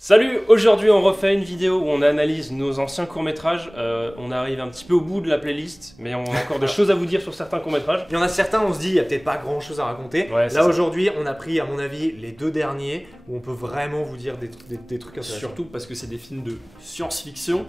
Salut, aujourd'hui on refait une vidéo où on analyse nos anciens courts-métrages. Euh, on arrive un petit peu au bout de la playlist, mais on a encore des choses à vous dire sur certains courts-métrages. Il y en a certains, on se dit, il y a peut-être pas grand chose à raconter. Ouais, Là aujourd'hui, on a pris, à mon avis, les deux derniers où on peut vraiment vous dire des, des- des trucs intéressants. Surtout parce que c'est des films de science-fiction.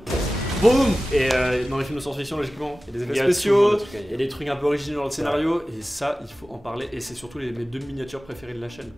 Boum Et euh, dans les films de science-fiction, logiquement, il y a des effets spéciaux, il y a des trucs un peu originaux dans le scénario, et ça, il faut en parler. Et c'est surtout les, mes deux miniatures préférées de la chaîne.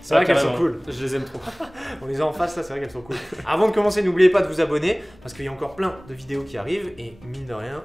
C'est vrai Ah, qu'elles sont cool. Je les aime trop. On les a en face là, c'est vrai qu'elles sont cool. Avant de commencer, n'oubliez pas de vous abonner parce qu'il y a encore plein de vidéos qui arrivent et mine de rien,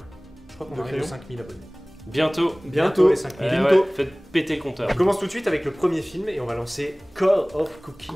je crois qu'on arrive aux crayon. 5000 abonnés. Bientôt. Bientôt les 5000. Eh Bientôt. ouais, faites péter le compteur. On commence tout de suite avec le premier film et on va lancer Call of Cookies.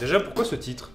Déjà, pourquoi ce titre?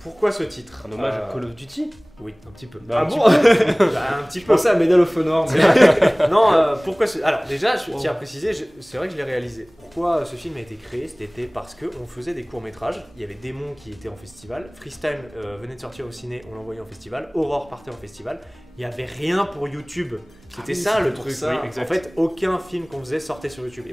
Pourquoi ce titre Un hommage Euh, à Call of Duty Oui, un petit peu. Bah, un petit Bah, Un petit Je peu. pensais à Medal of Honor, mais non, euh, pourquoi ce... Alors déjà, je tiens à préciser, je- c'est vrai que je l'ai réalisé. Pourquoi ce film a été créé C'était parce qu'on faisait des courts-métrages. Il y avait Démon qui était en festival. Freestyle euh, venait de sortir au ciné, on l'envoyait en festival. Aurore partait en festival. Il n'y avait rien pour YouTube. C'était oui, ça c'était le truc. ça, Oui. En fait, aucun film qu'on faisait sortait sur YouTube. Et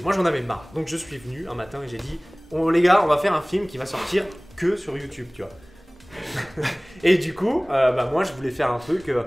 moi j'en avais marre. Donc je suis venu un matin et j'ai dit Oh les gars, on va faire un film qui va sortir que sur YouTube, tu vois. Et du coup, euh, bah, moi je voulais faire un truc. euh,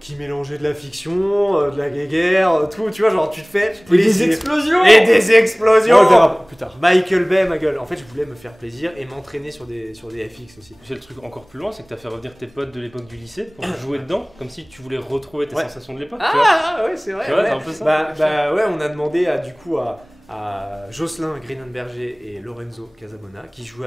qui mélangeait de la fiction, euh, de la guéguerre, tout, tu vois, genre tu te fais Et des plaisir. explosions Et des explosions On le verra plus tard. Michael Bay, ma gueule. En fait, je voulais me faire plaisir et m'entraîner sur des, sur des FX aussi. C'est le truc encore plus loin, c'est que t'as fait revenir tes potes de l'époque du lycée pour jouer dedans, comme si tu voulais retrouver tes Ouais. sensations de l'époque. tu vois. Ah, ouais, c'est vrai. Tu vois, ouais. c'est un peu ça. Bah, bah ouais, on a demandé à, du coup à, à Jocelyn Greenenberger et Lorenzo Casabona qui jouaient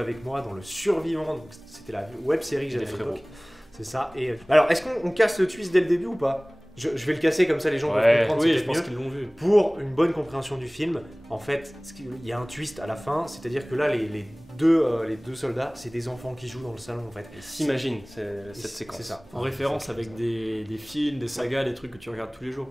avec moi dans Le Survivant. Donc c'était la web série que j'avais à l'époque. C'est ça. Et euh, alors, est-ce qu'on on casse le twist dès le début ou pas? Je, je vais le casser comme ça, les gens Ouais. peuvent comprendre. Oui, je pense qu'ils l'ont vu. Pour une bonne compréhension du film, en fait, il y a un twist à la fin, c'est-à-dire que là, les, les deux, euh, les deux soldats, c'est des enfants qui jouent dans le salon en fait. S'imagine cette séquence. C'est ça. En référence avec des, des films, des sagas, des trucs que tu regardes tous les jours.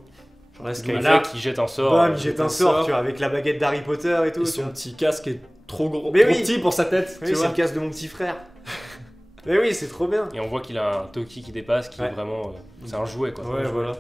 Genre la Voilà. Skyfall qui jette un sort. Bam, euh, il jette un un sort, sort. tu vois, avec la baguette d'Harry Potter et tout. Et son petit casque est trop gros, Mais trop oui. petit pour sa tête, Oui, c'est le casque de mon petit frère. Mais oui, c'est trop bien. Et on voit qu'il a un Toki qui dépasse, qui Ouais. est vraiment. euh, c'est un jouet quoi. Ouais, voilà.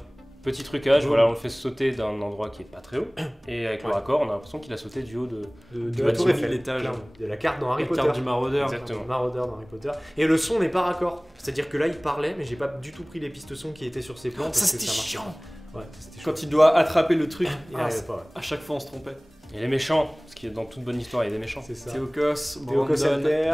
Petit trucage, voilà, on le fait sauter d'un endroit qui est pas très haut. Et avec le Ouais. raccord, on a l'impression qu'il a sauté du haut de. De, Du la tour l'étage. De la carte dans Harry La Potter. carte du maraudeur. Exactement. Le Maraudeur dans Harry Potter. Et le son n'est pas raccord. C'est-à-dire que là, il parlait, mais j'ai pas du tout pris les pistes son qui étaient sur ses plans. Ça, parce que c'était chiant. Ouais. Quand il doit attraper le truc, Il ah, arrivait pas, ouais. à chaque fois on se trompait. Et les méchants, parce qu'il y a dans toute bonne histoire, il y a des méchants. C'est ça. Théocos, Théo Brandon, Cossalter,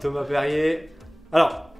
Thomas, Perrier. Alors,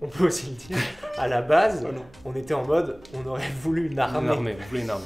on peut aussi le dire, à la base, Oh on était en mode, on aurait voulu une Une armée. armée, vous voulez une armée.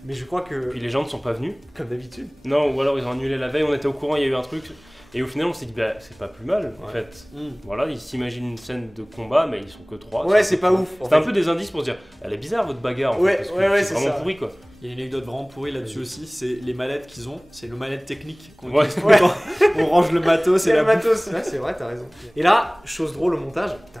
Mais je crois que, Puis les gens ne sont pas venus. comme d'habitude, Non, ou alors ils ont annulé la veille, on était au courant, il y a eu un truc. Et au final, on s'est dit, bah c'est pas plus mal en Ouais. fait. Hmm. Voilà, ils s'imaginent une scène de combat, mais ils sont que trois. Ouais, c'est pas ouf, C'était un peu des indices pour se dire, elle est bizarre votre bagarre en Ouais, fait, parce que ouais, ouais, c'est c'est vraiment ça. pourri quoi. Il y a une anecdote vraiment pourrie là-dessus aussi, c'est les mallettes qu'ils ont, c'est le mallette technique qu'on Ouais. utilise tout le temps. On range le matos et c'est la le matos. Ouais, c'est vrai, t'as raison. Et là, chose drôle au montage, putain,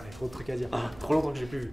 il y a trop de trucs à dire. Trop longtemps que j'ai plus vu.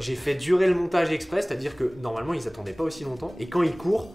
J'ai fait durer le montage exprès, c'est-à-dire que normalement ils attendaient pas aussi longtemps. Et quand il court,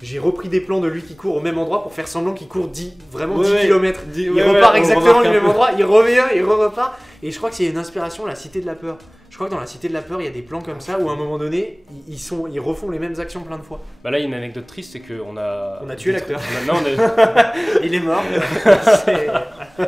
j'ai repris des plans de lui qui court au même endroit pour faire semblant qu'il court 10, vraiment Ouais, 10 ouais. km. Il ouais, repart exactement du même peu. endroit, il revient, il repart. Et je crois que c'est une inspiration, la cité de la peur. Je crois que dans la cité de la peur, il y a des plans comme ça où à un moment donné, ils, ils sont, ils refont les mêmes actions plein de fois. Bah là, il y a une anecdote triste, c'est qu'on a. On a tué l'acteur. On a- Non, on a- Il est mort. C'est-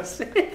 c'est-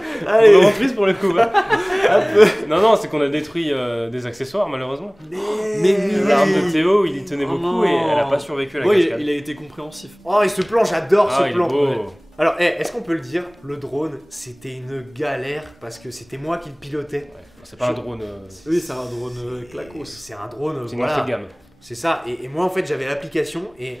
Allez, vraiment triste pour le coup. hein. Non, non, c'est qu'on a détruit euh, des accessoires malheureusement. Mais, Mais oui. L'arme de Théo, il y tenait Oh beaucoup et elle a pas survécu à la Ouais, il, cascade. il a été compréhensif. Oh, et ce plan, j'adore Ah, ce il est plan. beau. Ouais. Alors, eh, est-ce qu'on peut le dire Le drone, c'était une galère parce que c'était moi qui le pilotais. Ouais, C'est pas un drone. euh, Oui, c'est un drone euh, clacos. C'est un drone, C'est voilà. gamme. C'est ça. Et, et moi, en fait, j'avais l'application et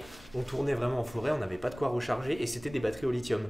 on tournait vraiment en forêt, on n'avait pas de quoi recharger et c'était des batteries au lithium.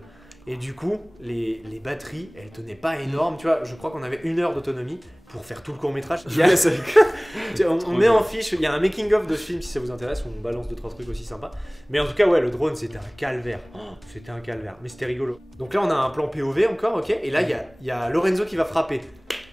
Et du coup, les, les batteries, elles tenaient pas énorme. Tu vois, je crois qu'on avait une heure d'autonomie pour faire tout le court métrage. Je on, met en fiche, il y a un making of de ce film si ça vous intéresse, on balance deux trois trucs aussi sympas. Mais en tout cas, ouais, le drone c'était un calvaire. Oh, c'était un calvaire, mais c'était rigolo. Donc là, on a un plan POV encore, ok Et là, il y a, il y a Lorenzo qui va frapper.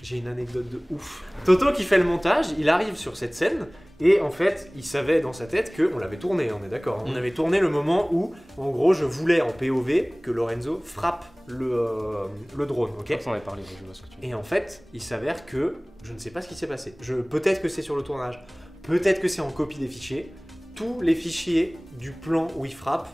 J'ai une anecdote de ouf. Toto qui fait le montage, il arrive sur cette scène. Et en fait, il savait dans sa tête que on l'avait tourné, on est d'accord. hein. On Mm. avait tourné le moment où, en gros, je voulais en POV que Lorenzo frappe le, euh, le drone, ok? T'en avais parlé, je vois ce que tu veux dire. et en fait, il s'avère que je ne sais pas ce qui s'est passé. Je, peut-être que c'est sur le tournage, peut-être que c'est en copie des fichiers. Tous les fichiers du plan où il frappe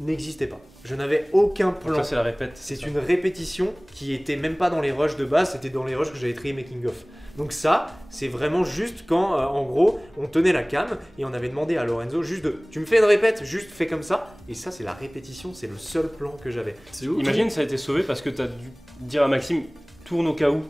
n'existaient pas. Je n'avais aucun plan. Ça, c'est la répète. C'est une répétition qui était même pas dans les rushs de base, c'était dans les rushs que j'avais trié making of. Donc ça, c'est vraiment juste quand, euh, en gros, on tenait la cam et on avait demandé à Lorenzo juste de, tu me fais une répète, juste fais comme ça. Et ça, c'est la répétition, c'est le seul plan que j'avais. C'est ouf. Imagine, ça a été sauvé parce que t'as dû dire à Maxime, tourne au cas où.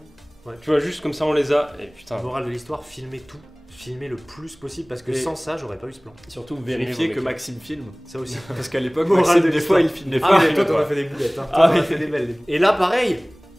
Ouais. Tu vois, juste comme ça, on les a. Et putain. Morale de l'histoire, filmer tout, filmer le plus possible parce que Et- sans ça, j'aurais pas eu ce plan. Surtout vérifier que. Maxime filme. Ça aussi. Parce qu'à l'époque, Maxime, de des fois, il filme des Ah fois. mais il toi, filme t'en as fait des boulettes. Hein. Ah Toi, fait des belles. des- Et là, pareil,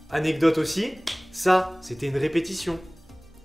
anecdote aussi, ça, c'était une répétition.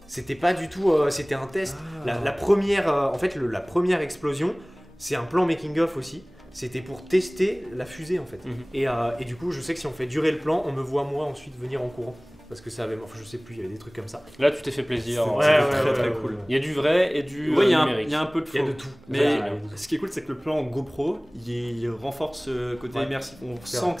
C'était pas du tout, euh, c'était un test. Ah. La, la première, euh, en fait, le- la première explosion, c'est un plan making of aussi. C'était pour tester la fusée en fait. Mhm. et, euh, et du coup, je sais que si on fait durer le plan, on me voit moi ensuite venir en courant. Parce que ça avait, enfin, je sais plus, il y avait des trucs comme ça. Là, tu t'es fait plaisir. Ouais, ouais, très, très cool. Il y a du vrai et du Oui, il y, euh, a un- numérique. il y a un peu de Il y a faux. de tout. Mais Ouais, il y a de tout. ce qui est cool, c'est que le plan GoPro, il, il renforce ce côté Ouais. immersif. On C'est sent vrai. que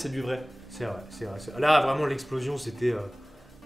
c'est du vrai. C'est vrai, c'est vrai. c'est- Là, vraiment, l'explosion, c'était euh,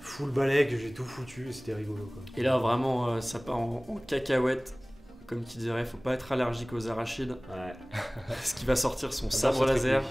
full balai, que j'ai tout foutu, et c'était rigolo quoi. Et là, vraiment, euh, ça part en, en cacahuète. Comme qui dirait, faut pas être allergique aux arachides. Ouais. Ce qui va sortir son sabre laser.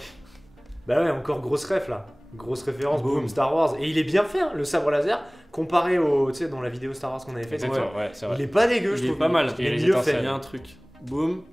Bah ouais, encore grosse ref là. Grosse référence, Boom. boom, Star Wars. Et il est bien fait, hein, le sabre laser, comparé au, tu sais, dans la vidéo Star Wars qu'on avait fait. Exactement, ouais, c'est vrai. Il est pas dégueu, Il je est trouve. pas mal. Il est mieux fait. Il y a un truc. Boum.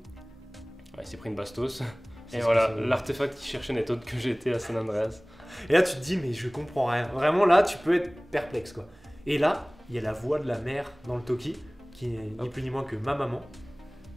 Ouais, il s'est pris une bastos. Et voilà, l'artefact qui cherchait n'est autre que j'étais à San Andreas. Et là, tu te dis, mais je comprends rien. Vraiment, là, tu peux être perplexe, quoi. Et là, il y a la voix de la mère dans le Toki, qui n'est ni Hop. plus ni moins que ma maman,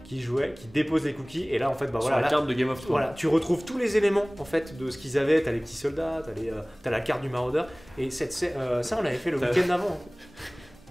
qui jouait, qui dépose les cookies. Et là, en fait, bah Sur voilà, la là, carte de Game of Thrones. Voilà, tu retrouves tous les éléments en fait de ce qu'ils avaient. T'as les petits soldats, t'as les, euh, t'as la carte du maraudeur. Et cette, euh, ça, on l'avait fait le week-end avant. hein.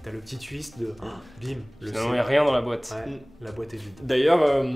T'as le petit twist de oh, bim, le Finalement, il n'y a rien dans la boîte. Ouais, la boîte est vide. D'ailleurs, euh,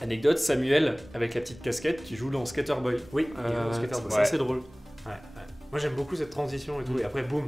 anecdote, Samuel, avec la petite casquette, qui joue dans Skater Boy. Oui, Euh, Skater c'est Boy. ça, Ouais. c'est drôle. Ouais, ouais. Moi j'aime beaucoup cette transition et tout. Mm. Et après, boum.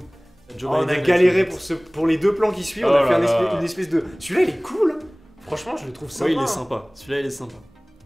Oh, on a galéré pour, ce, pour les deux plans qui suivent. Oh on a fait là là. une espèce de. Celui-là, il est cool. Franchement, je le trouve sympa. Oui, il est sympa. Celui-là, il est sympa.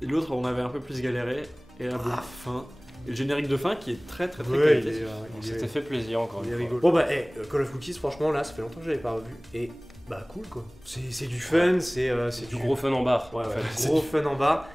Et l'autre, on avait un peu plus galéré. Et boum, Ah. fin. Et le générique de fin qui est très très très Ouais, il qualitatif. est, euh, il est- s'était fait plaisir encore il une fois. rigolo. Bon bah, eh, euh, Call of Cookies, franchement, là, ça fait longtemps que je l'avais pas revu. Et bah, cool quoi. C'est c'est du fun, c'est euh, c'est Du gros fun en barre. Ouais, ouais, gros fun en bas.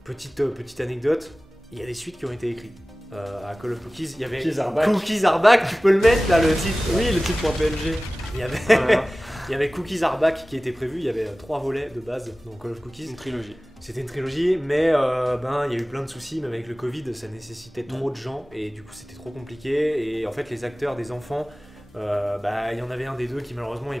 Petite, euh, petite anecdote, il y a des suites qui ont été écrites. Euh, à Call of Cookies, il y avait Cookies are back. Cookies are back, tu peux le mettre là le titre. Oui, le titre pour PNG. Il y avait, Voilà. il y avait Cookies are back qui était prévu, il y avait euh, trois volets de base dans Call of Cookies. Une trilogie. C'était une trilogie, mais euh, ben il y a eu plein de soucis, même avec le Covid, ça nécessitait trop Mm. de gens et du coup c'était trop compliqué. Et en fait, les acteurs des enfants, euh, bah il y en avait un des deux qui malheureusement est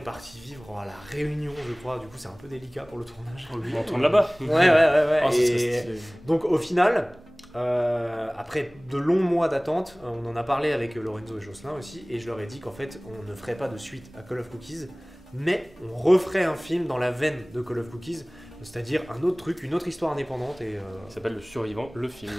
parti vivre à la Réunion, je crois. Du coup, c'est un peu délicat pour le tournage. On tourne là-bas. Ouais, ouais, ouais, ouais. Oh, Et-. Donc au final, euh, après de longs mois d'attente, on en a parlé avec Lorenzo et Jocelyn aussi, et je leur ai dit qu'en fait on ne ferait pas de suite à Call of Cookies, mais on referait un film dans la veine de Call of Cookies, c'est-à-dire un autre truc, une autre histoire indépendante et... euh, Il s'appelle Le Survivant, le film.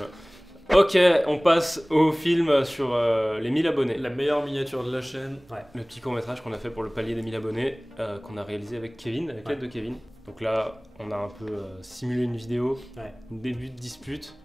Ok, on passe au film sur euh, les 1000 abonnés. La meilleure miniature de la chaîne. Le petit court métrage qu'on a fait pour le palier des 1000 abonnés, euh, qu'on a réalisé avec Kevin, avec l'aide de Kevin. Donc là, on a un peu euh, simulé une vidéo, Ouais. un début de dispute,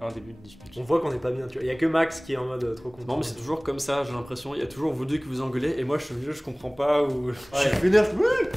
un début de dispute. On voit qu'on n'est pas bien, tu vois. Il y a que Max qui est en mode euh, trop content. Non, mais c'est toujours comme ça, j'ai l'impression. Il y a toujours vous deux qui vous engueulez et moi je suis vieux, je comprends pas. Ou... Je suis vénère, je- Ouais,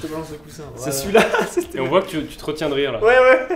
te balance le coussin. C'est Voilà. celui-là Et on voit que tu, tu te retiens de rire là. Ouais, ouais.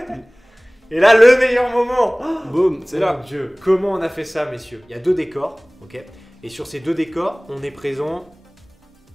Et là, le meilleur moment. Boum, c'est Oh là. Mon Dieu, comment on a fait ça, messieurs? Il y a deux décors, ok? Et sur ces deux décors, on est présent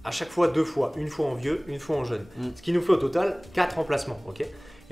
à chaque fois deux fois, une fois en vieux, une fois en jeune. Mm. Ce qui nous fait au total quatre emplacements, ok?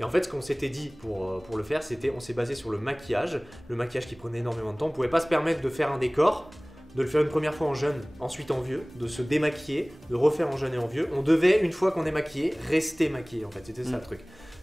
Et en fait, ce qu'on s'était dit pour, euh, pour le faire, c'était on s'est basé sur le maquillage, le maquillage qui prenait énormément de temps. On pouvait pas se permettre de faire un décor, de le faire une première fois en jeune, ensuite en vieux, de se démaquiller, de refaire en jeune et en vieux. On devait, une fois qu'on est maquillé, rester maquillé, en fait. C'était ça Mm. le truc.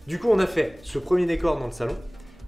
Du coup, on a fait ce premier décor dans le salon,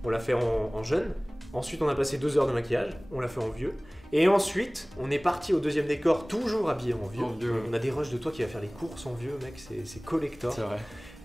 on l'a fait en, en jeune. Ensuite, on a passé deux heures de maquillage, on l'a fait en vieux. Et ensuite, on est parti au deuxième décor, toujours habillé en vieux. En vieux, ouais. On a des rushs de toi qui va faire les courses en vieux, mec, c'est c'est collector. C'est vrai.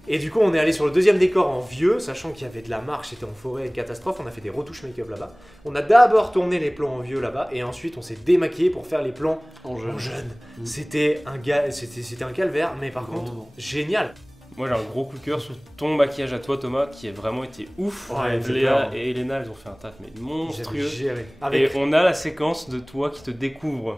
Et du coup, on est allé sur le deuxième décor en vieux, sachant qu'il y avait de la marche, c'était en forêt, une catastrophe. On a fait des retouches make-up là-bas. On a d'abord tourné les plans en vieux là-bas, et ensuite, on s'est démaquillé pour faire les plans En jeu. en jeune. Mm. C'était un, ga- c'était un calvaire, mais par contre, génial. Moi j'ai un gros coup de cœur sur ton maquillage à toi Thomas qui a vraiment été ouf. Ouais, j'ai Léa et Elena elles ont fait un taf mais monstrueux. géré. Et on a la séquence de toi qui te découvre.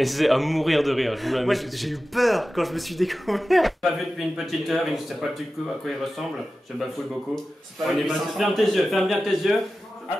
Et c'est à mourir de rire, je vous Moi, tout j'ai eu peur quand je me suis découvert. pas vu depuis une petite heure, il ne sait pas du tout à quoi il ressemble. Je bafouille beaucoup. pas On. Ferme tes yeux, ferme bien tes yeux.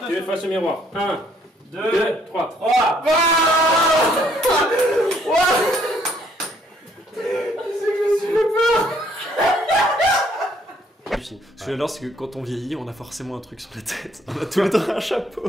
Tu es face au miroir. 1, 2, 3. 3 Réussi. Ce que j'adore, c'est que quand on vieillit, on a forcément un truc sur la tête. On a les deux un chapeau.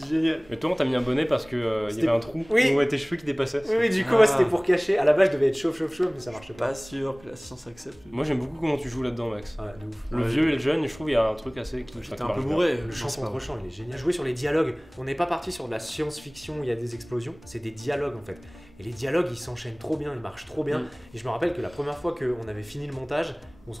C'est génial. Mais toi, on t'a mis un bonnet parce que euh, il y avait un trou Oui. où tes cheveux qui dépassaient. Oui, oui, du coup, Ah. moi, c'était pour cacher. À la base, je devais être chauffe, chauffe, chauffe, mais ça marche pas. Pas sûr que la science accepte. Moi, j'aime beaucoup comment tu joues là-dedans, Max. Ouais, de ouf. Le Ouais. vieux et le jeune, je trouve il y a un truc assez qui J'étais un peu bourré. Le chant contre chant, il est génial. Jouer sur les dialogues. On n'est pas parti sur de la science-fiction où il y a des explosions, c'est des dialogues en fait. Et les dialogues, ils s'enchaînent trop bien, ils marchent trop bien. Mm. Et je me rappelle que la première fois qu'on avait fini le montage, on se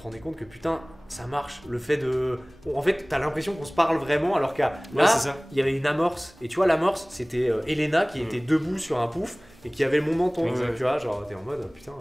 rendait compte que putain, ça marche. Le fait de. En fait, t'as l'impression qu'on se parle vraiment, alors qu'à Ouais, là, c'est ça. il y avait une amorce. Et tu vois, l'amorce, c'était euh, Elena qui Mm. était debout sur un pouf et qui avait le mon menton. Exact. Tu vois, genre, t'es en mode putain.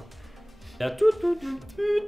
Tout, tout, tout.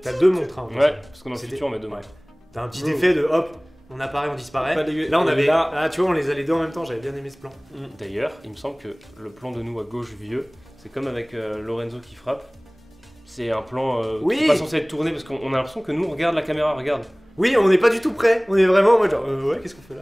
T'as deux montres. hein, en fait. Ouais, parce qu'on C'était- futur, on met deux mois. T'as un petit effet de hop, on apparaît, on disparaît. Pas dégueu. Là, on avait. là- Ah, tu vois, on les a les deux en même temps, j'avais bien aimé ce plan. D'ailleurs, il me semble que le plan de nous à gauche vieux, c'est comme avec euh, Lorenzo qui frappe. C'est un plan euh, Oui. qui est pas censé être tourné parce qu'on on a l'impression que nous on regarde la caméra, regarde. Oui, on n'est pas du tout prêt. On est vraiment en mode genre, euh, ouais, qu'est-ce qu'on fait là?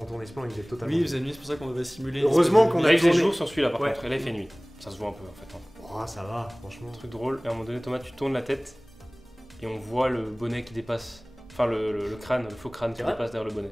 On tournait ce plan, il est totalement. Oui, vous avez mis, c'est pour ça qu'on devait simuler. Heureusement qu'on Là il faisait tourné. jour sur celui-là par Ouais. contre, et là il fait nuit. Ça se voit un peu en fait. hein. Oh, ça va, franchement. Un truc drôle, et à un moment donné, Thomas, tu tournes la tête et on voit le bonnet qui dépasse. Enfin, le, le- le crâne, le faux crâne qui dépasse derrière le bonnet.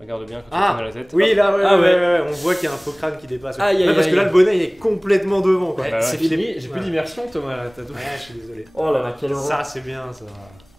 Regarde bien quand tu Ah, tournes la tête. Oui, là, ouais, Ah, ouais, ouais. on voit qu'il y a un faux crâne qui dépasse. Aïe, Ouais, aïe, parce que là, le bonnet, il est complètement devant, quoi. Ouais, Bah c'est fini, j'ai Ouais. plus d'immersion, Thomas. là, t'as tout. Ouais, je suis désolé. Oh là là, quelle horreur. Ça, c'est bien, ça.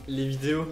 Les vidéos.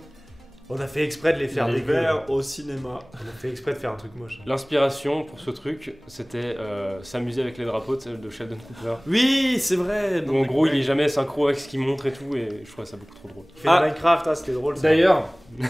On a fait exprès de les faire les dégueu. verres au cinéma. On a fait exprès de faire un truc moche. L'inspiration pour ce truc, c'était euh, s'amuser avec les drapeaux de de Sheldon Cooper. Oui, c'est vrai. Où en gros, il est jamais synchro avec ce qu'il montre et tout, et je trouvais ça beaucoup trop drôle. Ah. Minecraft, ah, c'était drôle. D'ailleurs, Bah,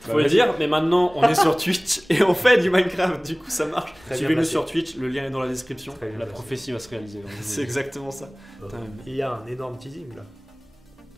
faut le vas-y. dire, mais maintenant on est sur Twitch et on fait du Minecraft, du coup ça marche. Suivez-nous sur Twitch, le lien est dans la description. Très bien La prophétie va se réaliser. hein. C'est exactement ça. Il y a un énorme teasing là.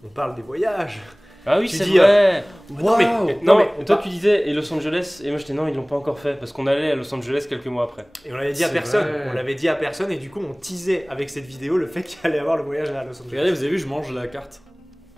On parle des voyages. Ah oui, c'est dis, vrai Non, mais- Et- non, mais toi tu disais et Los Angeles, et moi j'étais non, ils l'ont pas encore fait, parce qu'on allait à Los Angeles quelques mois après. Et on l'avait dit à personne. vrai. On l'avait dit à personne et du coup on teasait avec cette vidéo le fait qu'il allait avoir le voyage à Los Angeles. Regardez, vous avez vu, je mange la carte.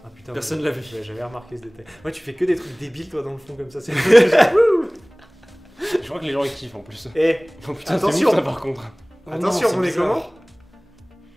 Ah putain. Personne l'a vu. Ouais, J'avais remarqué ce détail. Moi tu fais que des trucs débiles toi dans le fond comme ça. C'est. Je crois que les gens ils kiffent en plus. Eh Oh putain, Attention. ça par contre. attention, on est comment?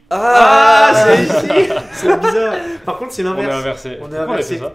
Ah, Ah c'est ici. C'est bizarre. Par contre c'est On est l'inverse. inversé. On est Pourquoi on a inversé. fait ça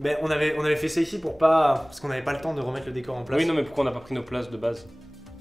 Ben, on avait on avait fait ça ici pour pas parce qu'on n'avait pas le temps de remettre le décor en place. Oui, non, mais pourquoi on n'a pas pris nos places de base?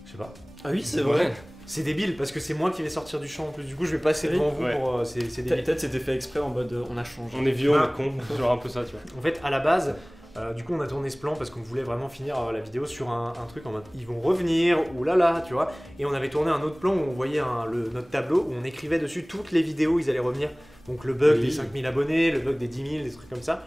Je sais pas. Ah oui, c'est vrai. C'est débile parce que c'est moi qui vais sortir du champ en plus. Du coup je vais passer devant vous Ouais. pour. euh, c'est débile. Peut-être c'était fait exprès en mode euh, on a changé. On est vieux, on Ah. est con, genre un peu ça, tu vois. En fait, à la base, euh, du coup, on a tourné ce plan parce qu'on voulait vraiment finir euh, la vidéo sur un, un truc en mode ils vont revenir, ou là là, tu vois. Et on avait tourné un autre plan où on voyait un- le, notre tableau où on écrivait dessus toutes les vidéos où ils allaient revenir. Donc le bug Oui. des 5000 abonnés, le bug des 10 000, des trucs comme ça.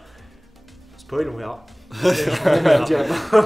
Spoil, on verra. on verra.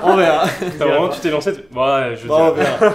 On verra. T'as vraiment, tu t'es lancé. tu- Ouais, je Bon, on verra.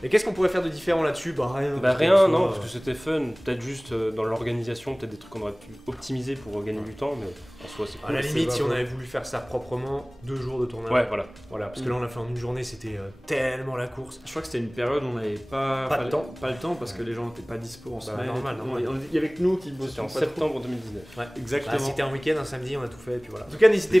Et qu'est-ce qu'on pourrait faire de différent là-dessus Bah rien. Bah rien, soit, non, parce que c'était fun. Peut-être juste euh, dans l'organisation, peut-être des trucs qu'on aurait pu optimiser pour gagner du temps, mais en soi c'est À cool. la c'est limite, si on avait voulu faire ça proprement, deux jours de tournage. Ouais, voilà. Voilà, parce que là on l'a fait en une journée, c'était euh, tellement la course. Je crois que c'était une période où on n'avait pas, Pas de temps. Pas le temps parce que les gens n'étaient pas dispo en Bah, semaine. normal, et normal. On- Il y avait que nous qui C'était bossions en pas trop. septembre 2019. Ouais. Exactement. Ah, c'était un week-end, un samedi, on a tout fait, et puis voilà. En tout cas, n'hésitez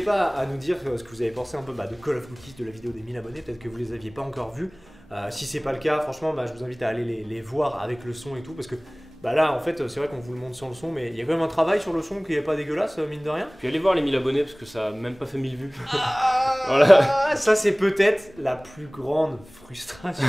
pas à nous dire euh, ce que vous avez pensé un peu bah, de Call of Cookies, de la vidéo des 1000 abonnés, peut-être que vous les aviez pas encore vus. Euh, si c'est pas le cas, franchement, bah, je vous invite à aller les, les voir avec le son et tout, parce que bah là, en fait, c'est vrai qu'on vous le montre sans le son, mais il y a quand même un travail sur le son qui est pas dégueulasse, euh, mine de rien. Puis allez voir les 1000 abonnés parce que ça a même pas fait 1000 vues. Voilà. Ah, Ça, c'est peut-être la plus grande frustration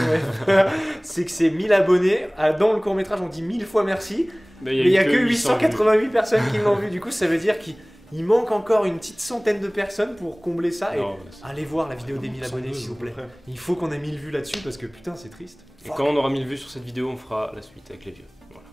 c'est que ces 1000 abonnés, ah, dans le court-métrage, on dit 1000 fois merci, Mais Mais il y a que 800 vues. 888 personnes qui l'ont vu. Du coup, ça veut dire qu'il il manque encore une petite centaine de personnes pour combler ça. Et Non, allez voir la vidéo des 1000 abonnés, 112, s'il vous plaît. Il faut qu'on ait 1000 vues là-dessus parce que putain, c'est triste. Et quand on aura 1000 vues sur cette vidéo, on fera la suite avec les vieux. Voilà.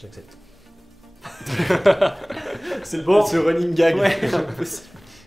J'accepte. C'est le Bon. bon, ce running gag. Ouais.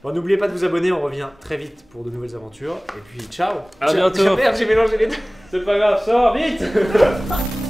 Bon, n'oubliez pas de vous abonner, on revient très vite pour de nouvelles aventures. Et puis, ciao À Ciao. bientôt. Merde, j'ai mélangé les deux C'est pas grave, sors vite